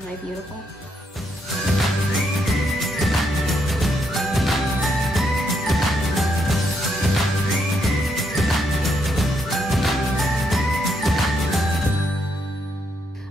Am I beautiful?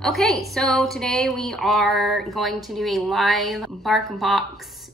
Okay, so today we are going to do a live BarkBox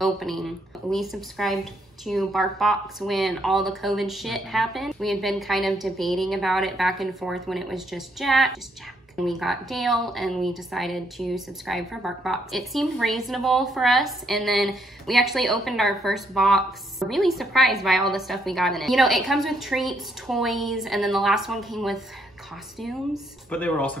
opening. We subscribed to BarkBox when all the COVID shit happened. We had been kind of debating about it back and forth when it was just Jack, just Jack. We got Dale and we decided to subscribe for BarkBox. It seemed reasonable for us and then we actually opened our first box. Really surprised by all the stuff we got in it. You know, it comes with treats, toys, and then the last one came with costumes. But they were also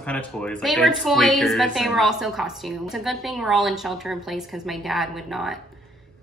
kind of toys. Like they, were toys, but they and... were also costumes. It's a good thing we're all in shelter in place because my dad would not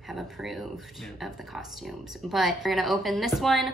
have approved yeah. of the costumes. But we're gonna open this one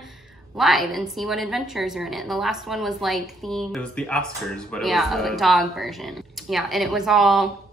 live and see what adventures are in it. The last one was like the... It was the Oscars, but it yeah, was the... dog version. Yeah, and it was all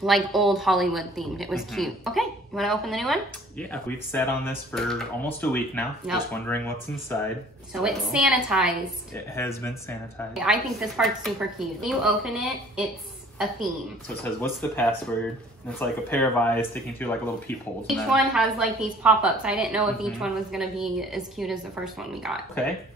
like old Hollywood themed. It was mm -hmm. cute. Okay, you wanna open the new one? Yeah, we've sat on this for almost a week now. Yep. Just wondering what's inside. So, so, it's sanitized. It has been sanitized. I think this part's super cute. When you open it, it's a theme. So it says, what's the password? And it's like a pair of eyes sticking through like a little peephole. Each one has like these pop-ups. I didn't know if mm -hmm. each mm-hmm. one was gonna be as cute as the first one we got. Okay.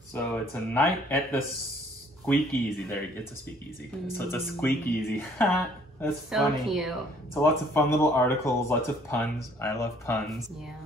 So it's a night at the Squeakeasy. There, it's a speakeasy. Mm. So it's a Squeakeasy. That's so funny. cute. So lots of fun little articles, lots of puns. I love puns. Yeah,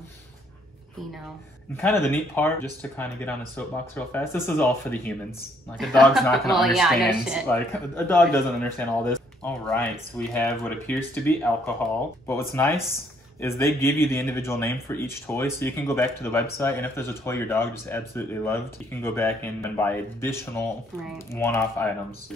you know. And kind of the neat part, just to kind of get on a soapbox real fast, this is all for the humans. Like a dog's not gonna well, understand. Yeah, no like a dog doesn't understand all this. All right, so we have what appears to be alcohol. But what's nice is they give you the individual name for each toy, so you can go back to the website, and if there's a toy your dog just absolutely loved, you can go back in and buy additional right. one-off items.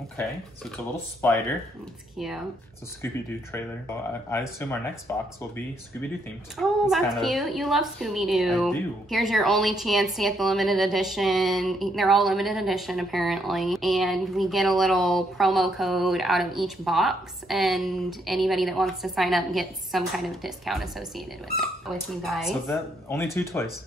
Okay, so it's a little spider. It's cute. It's a Scooby-Doo trailer. So I, I, assume our next box will be Scooby-Doo themed. Oh, it's that's cute. Of, you love Scooby-Doo. I do. Here's your only chance to get the limited edition. They're all limited edition, apparently. And we get a little promo code out of each box. And anybody that wants to sign up gets some kind of discount associated with it. With you guys. So that, only two toys.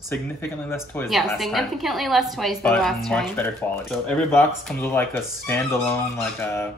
Significantly less toys Yeah, significantly time. less toys than last time. much better quality. So every box comes with like a standalone like a,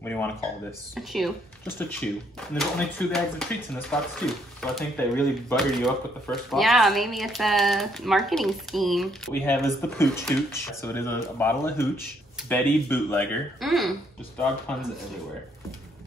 what do you want to call this? A chew. Just a chew. And there's only two bags of treats in this box too. So I think they really buttered you up with the first box. Yeah, maybe it's a marketing scheme. What we have is the Pooch Hooch. So it is a, a bottle of Hooch. Betty Bootlegger. Mm. Just dog puns everywhere.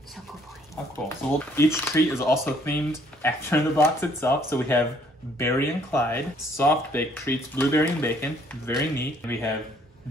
So cool boy. How cool. So we'll, each treat is also themed after the box itself. So we have Berry and Clyde, soft baked treats, blueberry and bacon, very neat. And we have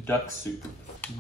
duck soup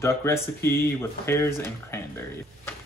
duck recipe with pears and cranberry.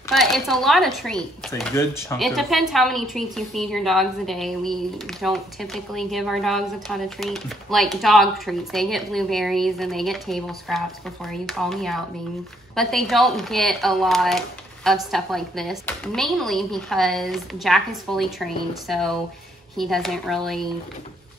But it's a lot of treats. It's a good chunk It depends how many treats you feed your dogs a day. We don't typically give our dogs a ton of treats. like dog treats. They get blueberries and they get table scraps before you call me out, baby. But they don't get a lot of stuff like this. Mainly because Jack is fully trained, so he doesn't really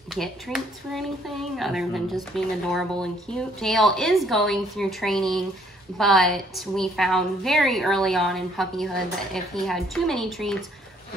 get treats for anything other than mm-hmm. just being adorable and cute. Dale is going through training, but we found very early on in puppyhood that if he had too many treats,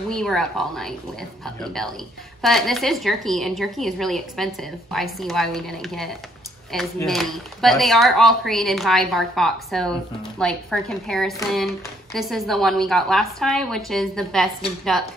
we were up all night with puppy yep. belly. But this is jerky, and jerky is really expensive. I see why we didn't get as yeah. many. But they are all created by BarkBox. So, mm -hmm. like, for comparison, this is the one we got last time, which is the best duck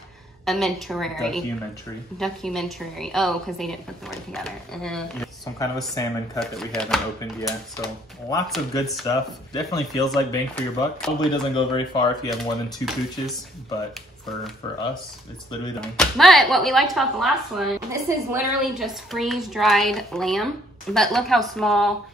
Documentary. Documentary. Documentary. Oh, because they didn't put the word together. Uh -huh. Some kind of a salmon cut that we haven't opened yet. So lots of good stuff. Definitely feels like bang for your buck. Probably doesn't go very far if you have more than two pooches, but for, for us, it's literally done. But what we liked about the last one, this is literally just freeze-dried lamb. But look how small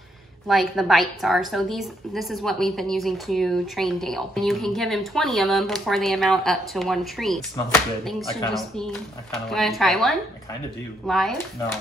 like the bites are. So these, this is what we've been using to train Dale. And you can give him 20 of them before they amount up to one treat. It smells good. Things should just be, I kind of you want to try one? I kind of do. Live? No.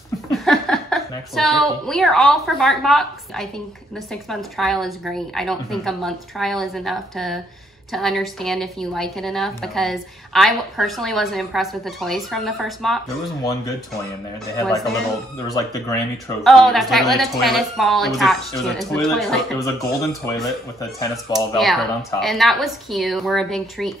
so we are all for BarkBox. I think the six month trial is great. I don't mm -hmm. think a month trial is enough to to understand if you like it enough no. because I personally wasn't impressed with the toys from the first box. There was one good toy in there. They had was like there? a little, there was like the Grammy trophy. Oh, that's right, with a, tennis ball it attached a, it was a, toilet, toilet. It was a golden toilet with a tennis ball velcroed yeah. on top. And that was cute. We're a big treat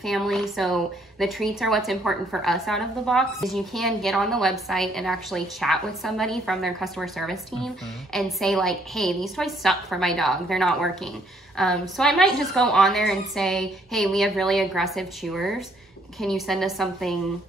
family, so the treats are what's important for us out of the box. Is you can get on the website and actually chat with somebody from their customer service team mm -hmm. and say like, hey, these toys suck for my dog. They're not working. Um, so I might just go on there and say, hey, we have really aggressive chewers. Can you send us something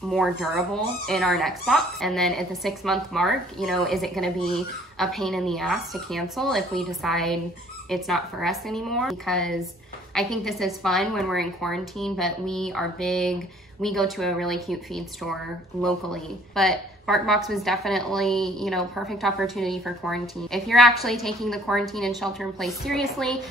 more durable in our next box? And then at the six month mark, you know, is it gonna be a pain in the ass to cancel if we decide it's not for us anymore? Because I think this is fun when we're in quarantine, but we are big. We go to a really cute feed store locally, but BarkBox was definitely, you know, perfect opportunity for quarantine. If you're actually taking the quarantine and shelter in place seriously,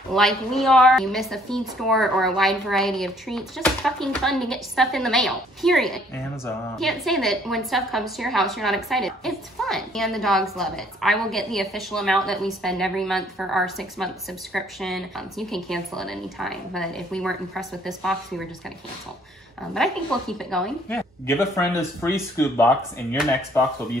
like we are, you miss a feed store or a wide variety of treats, just fucking fun to get stuff in the mail, period. Amazon. Can't say that when stuff comes to your house, you're not excited. It's fun, and the dogs love it. I will get the official amount that we spend every month for our six month subscription. Um, so you can cancel at any time, but if we weren't impressed with this box, we were just gonna cancel. Um, but I think we'll keep it going. Yeah. Give a friend his free Scoob box, and your next box will be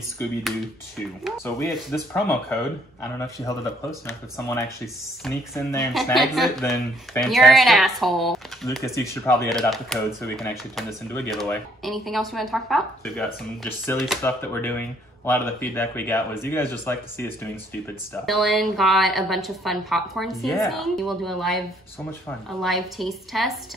Scooby Doo 2. So we have this promo code. I don't know if she held it up close enough. If someone actually sneaks in there and snags it, then fantastic. You're an asshole. Lucas, you should probably edit out the code so we can actually turn this into a giveaway. Anything else you want to talk about? We've got some just silly stuff that we're doing a lot of the feedback we got was you guys just like to see us doing stupid stuff. Dylan got a bunch of fun popcorn seasoning. Yeah. We will do a live, so much fun, a live taste test,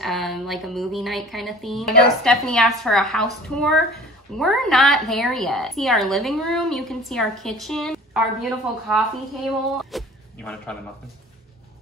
um, like a movie night kind of theme. I know Stephanie asked for a house tour. We're not there yet. See our living room. You can see our kitchen, our beautiful coffee table. You want to try the muffins?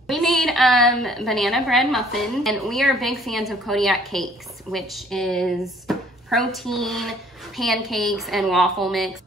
We made um, banana bread muffin, and we are big fans of Kodiak cakes, which is protein, pancakes, and waffle mix.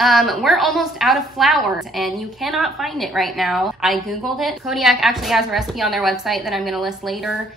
Um, we're almost out of flour and you cannot find it right now. I Googled it. Kodiak actually has a recipe on their website that I'm gonna list later.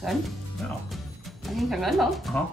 Good? No. I think they're good though. Uh-huh.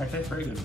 I taste very good.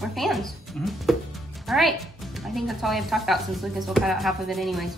We're fans. Mm -hmm. All right. I think that's all I have to talk about since Lucas will cut out half of it anyways.